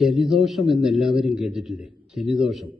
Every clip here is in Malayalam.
ശനിദോഷം എന്നെല്ലാവരും കേട്ടിട്ടില്ലേ? ശനിദോഷം.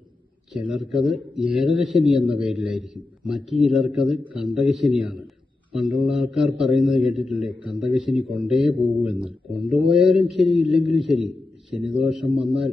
ചിലർക്കത് ഏഴര ശനി എന്ന പേരിലായിരിക്കും. മറ്റു ചിലർക്കത് കണ്ടകശനിയാണ് പണ്ടുള്ള ആൾക്കാർ പറയുന്നത് കേട്ടിട്ടില്ലേ? കണ്ടകശനി കൊണ്ടേ പോകുമെന്ന് കൊണ്ടുപോയാലും ശരി ഇല്ലെങ്കിലും ശരി. ശനിദോഷം വന്നാൽ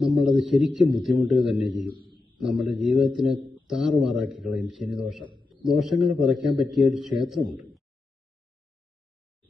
നമ്മളത് ശരിക്കും ബുദ്ധിമുട്ടുക തന്നെ ചെയ്യും. നമ്മുടെ ജീവിതത്തിനെ താറുമാറാക്കി കളയും ശനിദോഷം. ദോഷങ്ങൾ കുറയ്ക്കാൻ പറ്റിയ ഒരു ക്ഷേത്രമുണ്ട്.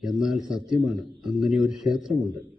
എന്നാൽ സത്യമാണ് അങ്ങനെ ഒരു ക്ഷേത്രമുണ്ട്.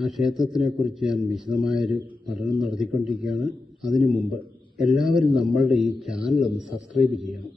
ആ ക്ഷേത്രത്തിനെക്കുറിച്ച് ഞാൻ വിശദമായൊരു പഠനം നടത്തിക്കൊണ്ടിരിക്കുകയാണ്. അതിനു മുമ്പ് എല്ലാവരും നമ്മളുടെ ഈ ചാനൽ ഒന്ന് സബ്സ്ക്രൈബ് ചെയ്യണം.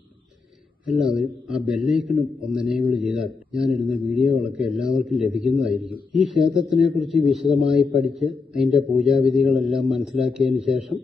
എല്ലാവരും ആ ബെല്ലൈക്കണും ഒന്ന് എനേബിൾ ചെയ്താൽ ഞാനിടുന്ന വീഡിയോകളൊക്കെ എല്ലാവർക്കും ലഭിക്കുന്നതായിരിക്കും. ഈ ക്ഷേത്രത്തിനെക്കുറിച്ച് വിശദമായി പഠിച്ച് അതിന്റെ പൂജാവിധികളെല്ലാം മനസ്സിലാക്കിയതിന് ശേഷം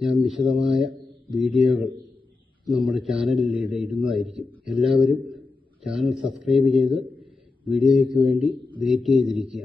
ഞാൻ വിശദമായ വീഡിയോകൾ നമ്മുടെ ചാനലിൽ ഇടുന്നതായിരിക്കും. എല്ലാവരും ചാനൽ സബ്സ്ക്രൈബ് ചെയ്ത് വീഡിയോയ്ക്ക് വേണ്ടി വെയിറ്റ് ചെയ്തിരിക്കുക.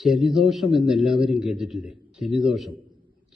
ശനിദോഷം എന്നെല്ലാവരും കേട്ടിട്ടില്ലേ ശനിദോഷം.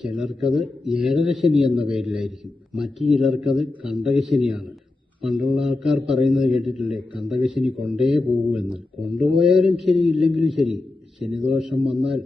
ചിലർക്കത് ഏഴര ശനി എന്ന പേരിലായിരിക്കും. മറ്റു ചിലർക്കത് കണ്ടകശനിയാണ് പണ്ടുള്ള ആൾക്കാർ പറയുന്നത് കേട്ടിട്ടില്ലേ? കണ്ടകശനി കൊണ്ടേ പോകുമെന്ന് കൊണ്ടുപോയാലും ശരി ഇല്ലെങ്കിലും ശരി. ശനിദോഷം വന്നാൽ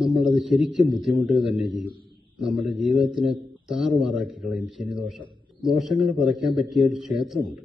നമ്മളത് ശരിക്കും ബുദ്ധിമുട്ടുക തന്നെ ചെയ്യും. നമ്മുടെ ജീവിതത്തിനെ താറുമാറാക്കി കളയും ശനിദോഷം. ദോഷങ്ങൾ കുറയ്ക്കാൻ പറ്റിയ ഒരു ക്ഷേത്രമുണ്ട്.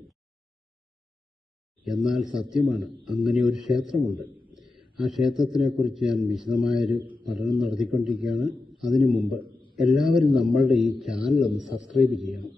എന്നാൽ സത്യമാണ് അങ്ങനെ ഒരു ക്ഷേത്രമുണ്ട്. ആ ക്ഷേത്രത്തിനെക്കുറിച്ച് ഞാൻ വിശദമായൊരു പഠനം നടത്തിക്കൊണ്ടിരിക്കുകയാണ്. അതിനു മുമ്പ് എല്ലാവരും നമ്മളുടെ ഈ ചാനൽ ഒന്ന് സബ്സ്ക്രൈബ് ചെയ്യണം.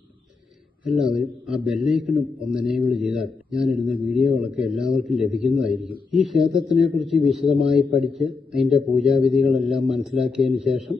എല്ലാവരും ആ ബെല്ലൈക്കണും ഒന്ന് എനേബിൾ ചെയ്താൽ ഞാനിടുന്ന വീഡിയോകളൊക്കെ എല്ലാവർക്കും ലഭിക്കുന്നതായിരിക്കും. ഈ ക്ഷേത്രത്തിനെക്കുറിച്ച് വിശദമായി പഠിച്ച് അതിന്റെ പൂജാവിധികളെല്ലാം മനസ്സിലാക്കിയതിന് ശേഷം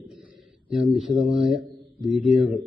ഞാൻ വിശദമായ വീഡിയോകൾ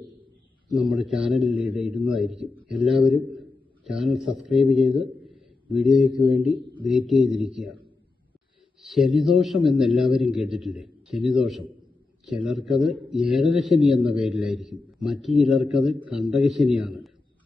നമ്മുടെ ചാനലിൽ ഇടുന്നതായിരിക്കും. എല്ലാവരും ചാനൽ സബ്സ്ക്രൈബ് ചെയ്ത് വീഡിയോയ്ക്ക് വേണ്ടി വെയിറ്റ് ചെയ്തിരിക്കുക. ശനിദോഷം എന്നെല്ലാവരും കേട്ടിട്ടില്ലേ? ശനിദോഷം. ചിലർക്കത് ഏഴര ശനി എന്ന പേരിലായിരിക്കും. മറ്റു ചിലർക്കത് കണ്ടകശനിയാണ്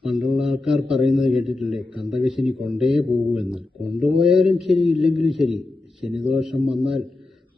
പണ്ടുള്ള ആൾക്കാർ പറയുന്നത് കേട്ടിട്ടില്ലേ? കണ്ടകശനി കൊണ്ടേ പോകുമെന്ന് കൊണ്ടുപോയാലും ശരി ഇല്ലെങ്കിലും ശരി. ശനിദോഷം വന്നാൽ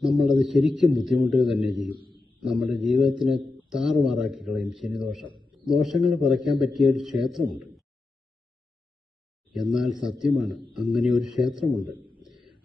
നമ്മളത് ശരിക്കും ബുദ്ധിമുട്ടുക തന്നെ ചെയ്യും. നമ്മുടെ ജീവിതത്തിനെ താറുമാറാക്കി കളയും ശനിദോഷം. ദോഷങ്ങൾ കുറയ്ക്കാൻ പറ്റിയ ഒരു ക്ഷേത്രമുണ്ട്. എന്നാൽ സത്യമാണ് അങ്ങനെ ഒരു ക്ഷേത്രമുണ്ട്.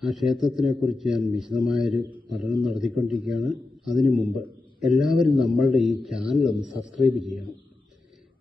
ആ ക്ഷേത്രത്തിനെക്കുറിച്ച് ഞാൻ വിശദമായൊരു പഠനം നടത്തിക്കൊണ്ടിരിക്കുകയാണ്. അതിനു മുമ്പ് എല്ലാവരും നമ്മളുടെ ഈ ചാനൽ ഒന്ന് സബ്സ്ക്രൈബ് ചെയ്യണം.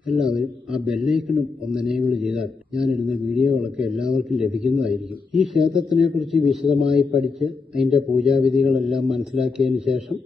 എല്ലാവരും ആ ബെല്ലൈക്കണും ഒന്ന് എനേബിൾ ചെയ്താൽ ഞാൻ ഇടുന്ന വീഡിയോകളൊക്കെ എല്ലാവർക്കും ലഭിക്കുന്നതായിരിക്കും. ഈ ക്ഷേത്രത്തിനെക്കുറിച്ച് വിശദമായി പഠിച്ച് അതിന്റെ പൂജാവിധികളെല്ലാം മനസ്സിലാക്കിയതിന് ശേഷം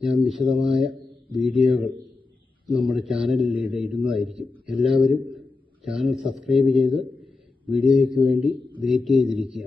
ഞാൻ വിശദമായ വീഡിയോകൾ നമ്മുടെ ചാനലിൽ ഇടുന്നതായിരിക്കും. എല്ലാവരും ചാനൽ സബ്സ്ക്രൈബ് ചെയ്ത് വീഡിയോയ്ക്ക് വേണ്ടി വെയിറ്റ് ചെയ്തിരിക്കുക.